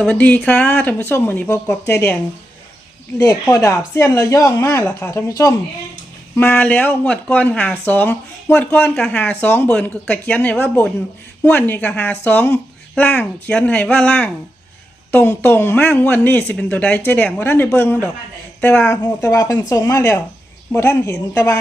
สวัสดีค่ะท่านผู้ชมวันนี้พบกับใจแดงเลขพ่อดาบเสี้ยนระย่องมากล่ะค่ะท่านผู้ชม มาแล้วงวดก้อนหาสองงวดก้อนกับหาสองเบิร์นก็เขียนให้ว่าบนงวดนี้ก็หาสองล่างเขียนให้ว่าล่าง ตรงตรงๆมากงวดนี้สิเป็นตัวใดใจแดงบ่ท่านได้เบิ่งดอก แต่ว่าโหแต่ว่าเพิ่นส่งมาแล้วบ่ท่านเห็นแต่ว่า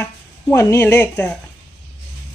งวดนี้เลขจะ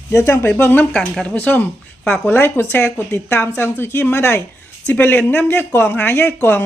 เดี๋ยวจังไปเบิ่งน้ำกันค่ะท่านผู้ชม ฝากกดไลค์กดแชร์กดติดตามสังซื้อคลิปมาได้ สิไปเล่นน้ำแยกกล่องหาแยกกล่อง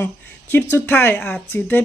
คลิปสุดท้ายอาจสิได้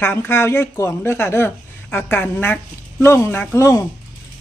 ถามข่าวแยกกล่องเด้อค่ะเด้ออาการหนักลงหนักลง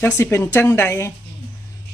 จักสิเป็นจังใด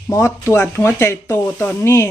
หมอตรวจหัวใจโตตอนนี้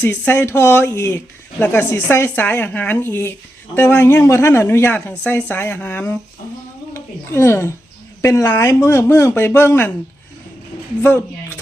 สิใส่ท่ออีก แล้วก็สิใส่สายอาหารอีก แต่ว่ายังบ่ท่านอนุญาตให้ใส่สายอาหารเออเป็นหลายมือมือไปเบิ่งนั่น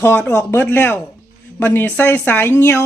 ถอดออกเบิดแล้วบัดนี้ใส่สายเงี้ยว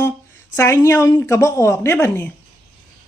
สายเงียวก็บ่ออกเด้บัดนี้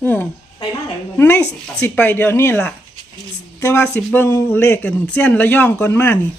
เออไปมากเลยในสิไปเดี๋ยวนี้ล่ะ แต่ว่าสิเบิ่งเลขกันเส้นระย่องก่อนมานี่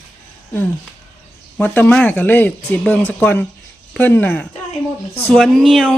เออวัตมาก็เลยสิเบิ่งซะก่อนเพิ่นน่ะจะให้หมดสวนเงียว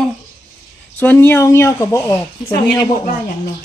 สวนเงียวเงียวก็บ่ออกสจะวนมีเงียวให้หมบ่ดออว่ากอย่างเนาะ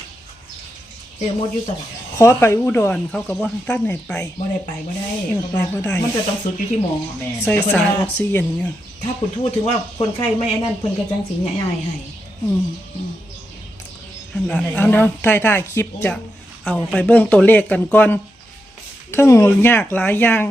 เจอหมดอยู่ตลาดขอไปอุดรเขาก็บ่ให้ตัดให้ไป บ่ได้ไปบ่ได้เออไปบ่ได้ มันจะต้องสุดอยู่ที่หมอใส่สายออกซิเจนเนี่ยถ้าคุณทูดถึงว่าคนไข้ไม่ไอ้นั่นเพิ่นก็จังสิง่ายๆให้อืมอันละเอาเนาะถ่ายถ่ายๆคลิปจะเอาไปเบิ่งตัวเลขกันก่อนเทั้งยากหลายอย่าง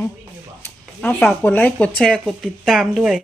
เอาฝากกดไลค์กดแชร์กดติดตามด้วย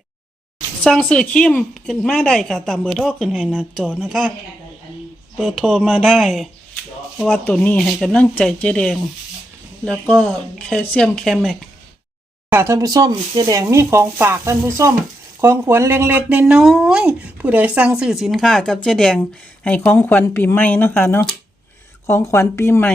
สั่งซื้อครีมขึ้นมาได้ค่ะ ตามเบอร์โทรขึ้นให้หน้าจอนะคะ เบอร์โทรมาได้ เพราะว่าตัวนี้ให้กำลังใจเจ๊แดง แล้วก็แคลเซียมแคมแมกค่ะท่านผู้ชมเจ๊แดงมีของฝากท่านผู้ชมของขวัญเล็กๆน้อยๆผู้ใดสั่งซื้อสินค้ากับเจ๊แดง ให้ของขวัญปีใหม่เนาะค่ะเนาะของขวัญปีใหม่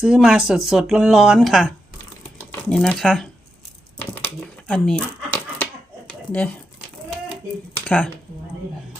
ซื้อมาสดๆร้อนๆค่ะ นี่นะคะ อันนี้เด้อค่ะ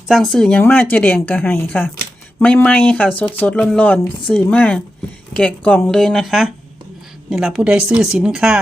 สั่งซื้อหยังมาเจ๊แดงก็ให้ค่ะ ไม่ไหม่ๆค่ะ สดๆร้อนๆซื้อมาแกะกล่องเลยนะคะนี่แหละผู้ใดซื้อสินค้า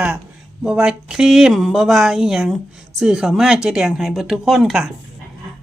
บ่ว่าครีมบ่ว่าอีหยังซื้อเข้ามาจะแดงให้บทุกคนค่ะ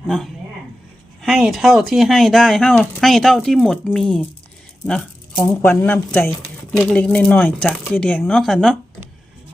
เนาะให้เท่าที่ให้ได้เฮาให้เท่าที่หมดมีเนาะของขวัญน้ำใจเล็กๆน้อยๆจากเจแดงเนาะค่ะเนาะ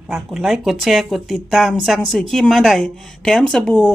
ฝากกดไลค์กดแชร์กดติดตามสั่งซื้อครีมมาได้แถมสบู่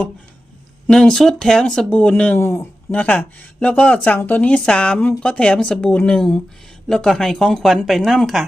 หนึ่งชุดแถมสบู่หนึ่ง นะคะ แล้วก็สั่งตัวนี้สามก็แถมสบู่หนึ่งแล้วก็ให้ของขวัญไปน้ำค่ะ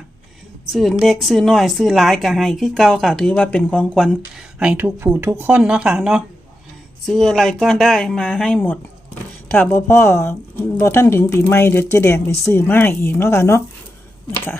ซื้อเล็กซื้อน้อยซื้อหลายก็ให้คือเก่าค่ะ ถือว่าเป็นของขวัญให้ทุกผู้ทุกคนเนาะค่ะเนาะซื้ออะไรก็ได้มาให้หมด ถ้าบ่พ่อบ่ท่านถึงปีใหม่เดี๋ยวเจะแดงไปซื้อมาให้อีกเนาะค่ะเนาะนะคะ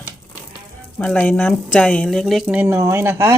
มาลัยน้ำใจเล็กๆน้อยๆนะคะ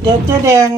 เดี๋ยวเจะแดง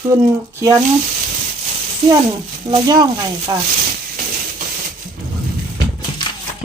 ขึ้นเขียนเสี้ยนระย่องให้ค่ะ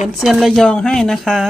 ขียนเสี้ยนระยองให้นะคะ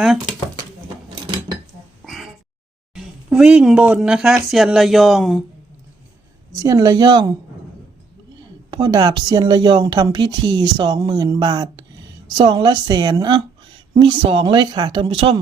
วิ่งบนนะคะเซียนระยองเซียนระยองพ่อดาบเซียนระยองทำพิธีสองหมื่นบาทสองละแสนเอ้ามีสองเลยค่ะท่านผู้ชม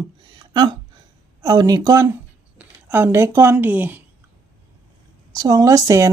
เอ้าเอานี่ก้อน เอาได้ก้อนดีสองละแสน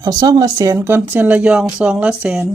เอาสองละแสนก่อนเซียนระยองสองละแสน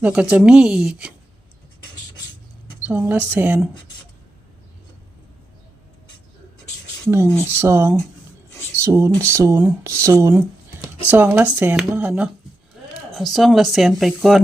แล้วก็จะมีอีกสองละแสนหนึ่งสองศูนย์ศูนย์ศูนย์ซองละแสนเนาะค่ะเนาะเอาซองละแสนไปก่อน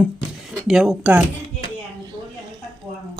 เดี๋ยวโอกาส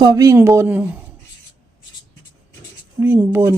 ก็วิ่งบน วิ่งบน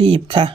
รีบค่ะ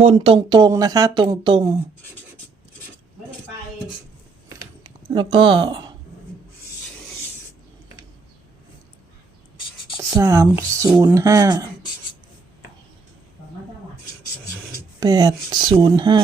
บนตรงๆนะคะ ตรงๆ แล้วก็สามศูนย์ห้าแปดศูนย์ห้า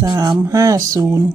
สามห้าศูนย์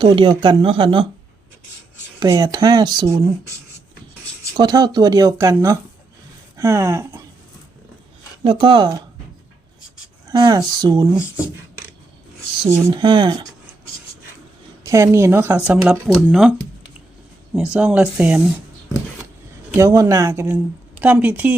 ตัวเดียวกันเนาะค่ะเนาะแปดห้าศูนย์ก็เท่าตัวเดียวกันเนาะห้า แล้วก็ห้าศูนย์ศูนย์ห้าแค่นี้เนาะค่ะสำหรับอุ่นเนาะนี่ซ่องละแสน เดี๋ยววันหนาก็เป็นทำพิธี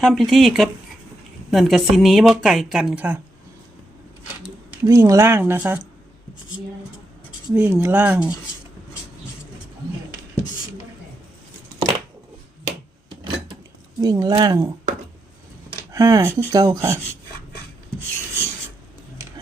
ทำพิธีกับนั่นกับสีนี้บ่ไก่กันค่ะ วิ่งล่างนะคะ วิ่งล่างวิ่งล่าง ห้าคือเก้าค่ะ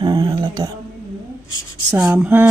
ห้าแล้วก็สามห้า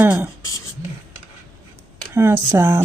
ห้าสาม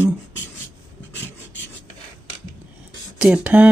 เจ็ดห้า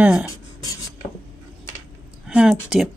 ห้าเจ็ด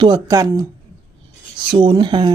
ตัวกันศูนย์ห้า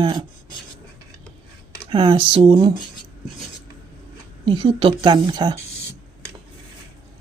ห้าศูนย์นี่คือตัวกันค่ะ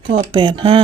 ก็แปดห้า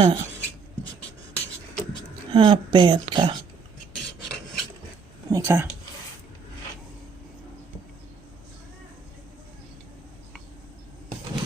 ห้าแปดค่ะ นี่ค่ะ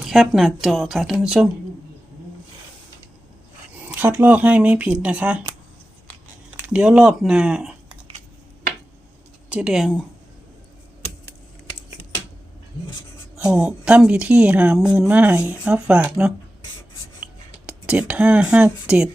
แคปหน้าจอค่ะท่านผู้ชม คัดลอกให้ไม่ผิดนะคะ เดี๋ยวรอบหน้าจ๊แดงเอาทำพิธีหาหมื่นมาให้มาฝากเนาะเจ็ดห้าห้าเจ็ด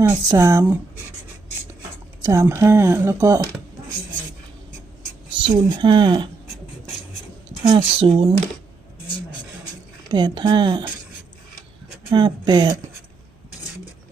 ห้าสามสามห้าแล้วก็ศูนย์ห้าห้าศูนย์แปดห้าห้าแปด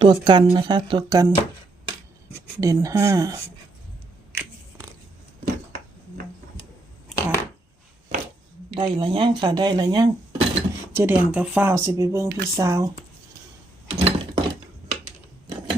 ตัวกันนะคะ ตัวกันเด่นห้าค่ะ ได้ละยังค่ะ ได้ละยังจะแดงกับฟ้าวสิไปเบิ่งพี่สาว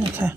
นี่ค่ะ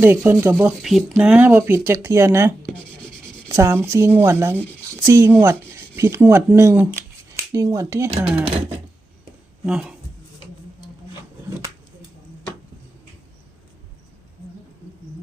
เลขเพิ่นก็บ่ผิดนะบ่ผิดจักเทียนะสามสี่งวดแล้วสี่งวด ผิดงวดหนึ่งนี่งวดที่ห้าเนาะ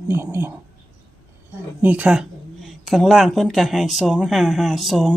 นี่นี่นี่ค่ะข้างล่างเพิ่นก็ให้สองหาหาสอง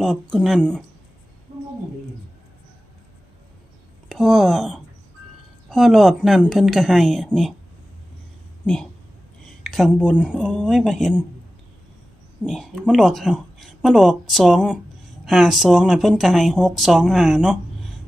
รอบก็นั่นพ่อพ่อรอบนั่นเพิ่นก็ให้นี่ นี่ ข้างบน โอ้ยมาเห็น นี่ มันหลอกเขามันหลอกสองหาสองนะเพิ่นก็ให้หกสองหาเนาะ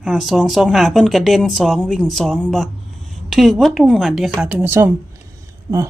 หาสองสองหาเพิ่นก็เด่นสองวิ่งสองบ่ถือว่าตุ้งหันเดียค่ะท่านผู้ชมเนาะ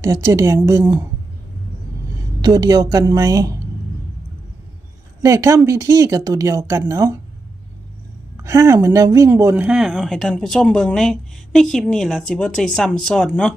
เดี๋ยวเจะแดงบึง ตัวเดียวกันไหมเลขทำพิธีกับตัวเดียวกันเนาะ ห้าเหมือนนะวิ่งบนห้าเอาให้ท่านผู้ชมเบิงในในคลิปนี้ล่ะสิว่าใจซ้ำซ้อนเนาะ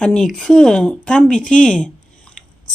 อันนี้คือทำพิธี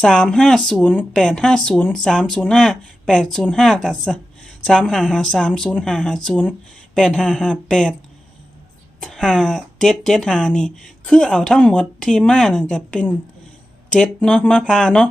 สามห้าศูนย์แปดห้าศูนย์สามศูนย์ห้าแปดศูนย์ห้ากับสามห้าห้าสามศูนย์ห้าห้าศูนย์แปดห้าห้าแปดห้าเจ็ดเจ็ดห้านี่ คือเอาทั้งหมดที่มานั่นก็เป็นเจ็ดเนาะมาพาเนาะ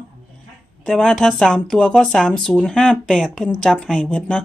แต่ว่าถ้าสามตัวก็สามศูนย์ห้าแปดเพิ่นจับให้เบิดเนาะ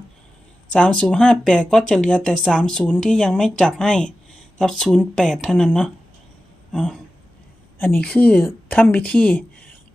สามศูนย์ห้าแปดก็จะเหลือแต่สามศูนย์ที่ยังไม่จับให้กับศูนย์แปดเท่านั้นเนาะเอาอันนี้คือทำวิธี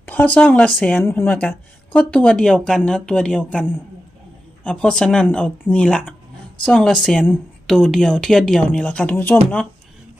พ่อซ่องละแสนพิ่นว่ากะก็ตัวเดียวกันนะตัวเดียวกันอะเพราะฉะนั้นเอานี่ละซ่องละแสนตัวเดียวเทียเดียวนี่แหละค่ะท่านผู้ชมเนาะ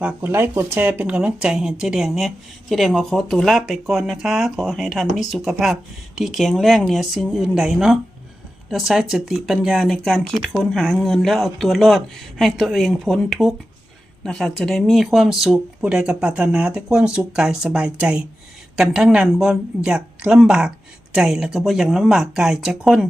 ฝากกดไลค์กดแชร์เป็นกำลังใจให้เจ๊แดงเนี่ยเจ๊แดงขอขอตัวลาไปก่อนนะคะ ขอให้ท่านมีสุขภาพที่แข็งแรงเนี่ยสิ่งอื่นใดเนาะ แล้วใช้สติปัญญาในการคิดค้นหาเงิน แล้วเอาตัวรอดให้ตัวเองพ้นทุกข์นะคะจะได้มีความสุขผู้ใดกับปรารถนาแต่ความสุขกายสบายใจ กันทั้งนั้นบ่อยากลำบากใจแล้วก็บ่อยากลำบากกายจะคน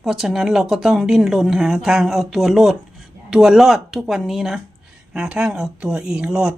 เพราะฉะนั้นเราก็ต้องดิ้นรนหาทางเอาตัวรอดตัวรอดทุกวันนี้นะ หาทางเอาตัวเองรอด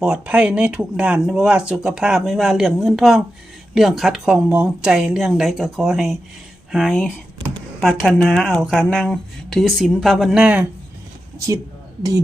ปลอดภัยในทุกด้านไม่ว่าสุขภาพไม่ว่าเรื่องเงินทอง เรื่องคัดของมองใจเรื่องใดก็ขอให้หาย ปรารถนาเอาค่ะนั่งถือศีลภาวนาคิด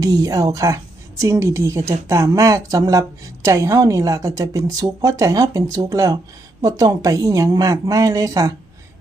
ดีๆ เอาค่ะสิ่งดีๆ ก็จะตามมากสำหรับใจเฮานี่ล่ะก็จะเป็นสุขเพราะใจเฮาเป็นสุขแล้วบ่ต้องไปอีหยังมากมายเลยค่ะ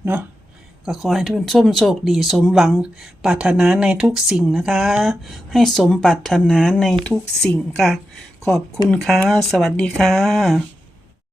เนาะก็ขอให้ทุกคนส้มโชคดีสมหวังปรารถนาในทุกสิ่งนะคะ ให้สมปรารถนาในทุกสิ่งค่ะ ขอบคุณค่ะ สวัสดีค่ะ